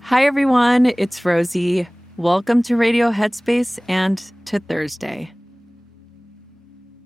Hi, everyone. It's Rosie. Welcome to Radio Headspace and to Thursday.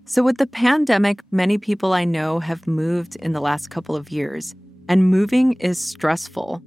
So, with the pandemic, many people I know have moved in the last couple of years, and moving is stressful.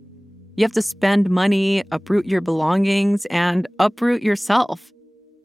You have to spend money, uproot your belongings, and uproot yourself.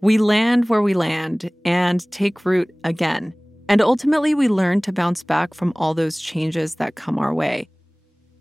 We land where we land and take root again. And ultimately, we learn to bounce back from all those changes that come our way.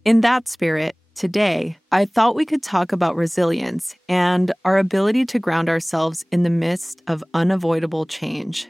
In that spirit, today, I thought we could talk about resilience and our ability to ground ourselves in the midst of unavoidable change.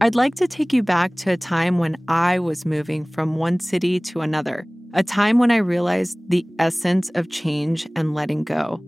I'd like to take you back to a time when I was moving from one city to another, a time when I realized the essence of change and letting go.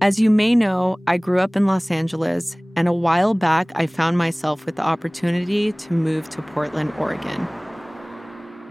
As you may know, I grew up in Los Angeles, and a while back I found myself with the opportunity to move to Portland, Oregon.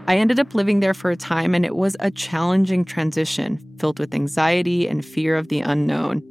I ended up living there for a time, and it was a challenging transition filled with anxiety and fear of the unknown.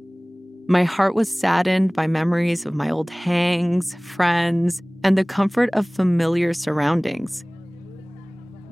My heart was saddened by memories of my old hangs, friends, and the comfort of familiar surroundings.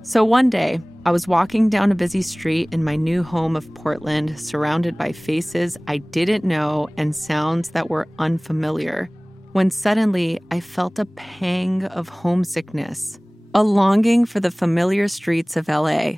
So one day, I was walking down a busy street in my new home of Portland, surrounded by faces I didn't know and sounds that were unfamiliar, when suddenly I felt a pang of homesickness, a longing for the familiar streets of LA.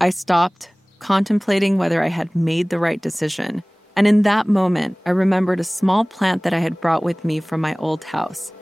I stopped, contemplating whether I had made the right decision. And in that moment, I remembered a small plant that I had brought with me from my old house.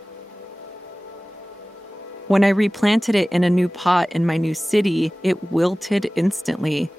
When I replanted it in a new pot in my new city, it wilted instantly.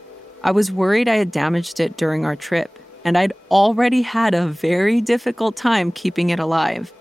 I was worried I had damaged it during our trip, and I'd already had a very difficult time keeping it alive.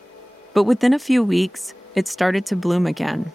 But within a few weeks, it started to bloom again,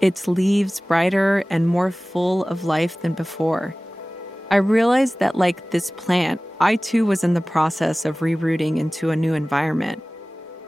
its leaves brighter and more full of life than before. I realized that, like this plant, I too was in the process of rerouting into a new environment.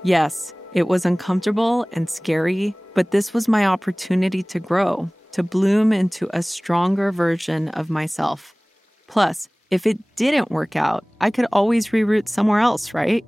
Yes, it was uncomfortable and scary, but this was my opportunity to grow, to bloom into a stronger version of myself. Plus, if it didn't work out, I could always reroute somewhere else, right?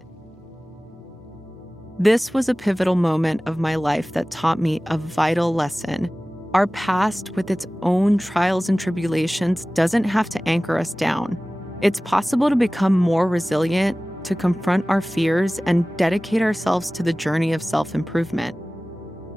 This was a pivotal moment of my life that taught me a vital lesson our past, with its own trials and tribulations, doesn't have to anchor us down. It's possible to become more resilient, to confront our fears, and dedicate ourselves to the journey of self improvement.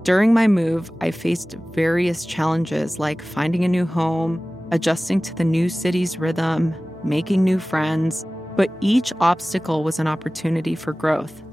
During my move, I faced various challenges like finding a new home, adjusting to the new city's rhythm, making new friends, but each obstacle was an opportunity for growth.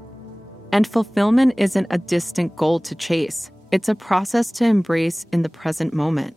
And fulfillment isn't a distant goal to chase. It's a process to embrace in the present moment.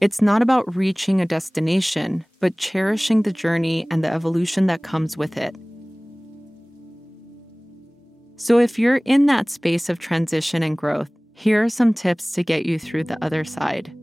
It's not about reaching a destination, but cherishing the journey and the evolution that comes with it. So, if you're in that space of transition and growth, here are some tips to get you through the other side.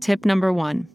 Tip number one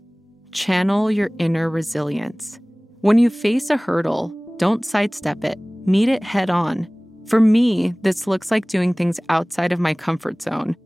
channel your inner resilience. When you face a hurdle, don't sidestep it, meet it head on. For me, this looks like doing things outside of my comfort zone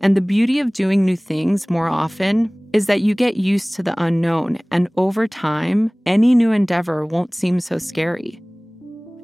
and the beauty of doing new things more often is that you get used to the unknown, and over time, any new endeavor won't seem so scary.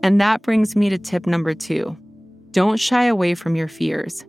And that brings me to tip number two don't shy away from your fears.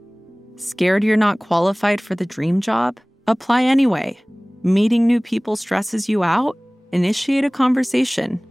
Scared you're not qualified for the dream job? Apply anyway. Meeting new people stresses you out? Initiate a conversation.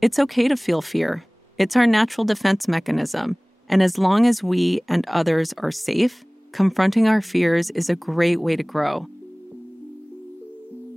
It's okay to feel fear, it's our natural defense mechanism. And as long as we and others are safe, confronting our fears is a great way to grow.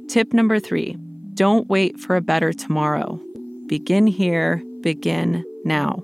Tip number three don't wait for a better tomorrow. Begin here, begin now.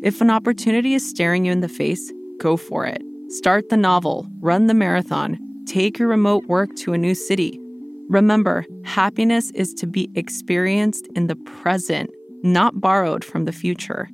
If an opportunity is staring you in the face, go for it. Start the novel, run the marathon, take your remote work to a new city. Remember, happiness is to be experienced in the present, not borrowed from the future.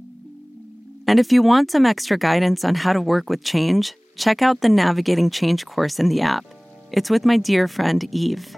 And if you want some extra guidance on how to work with change, check out the Navigating Change course in the app. It's with my dear friend Eve.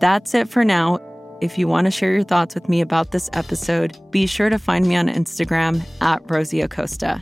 That's it for now. If you want to share your thoughts with me about this episode, be sure to find me on Instagram at Rosie Acosta.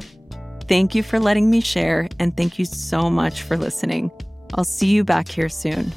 Thank you for letting me share, and thank you so much for listening. I'll see you back here soon.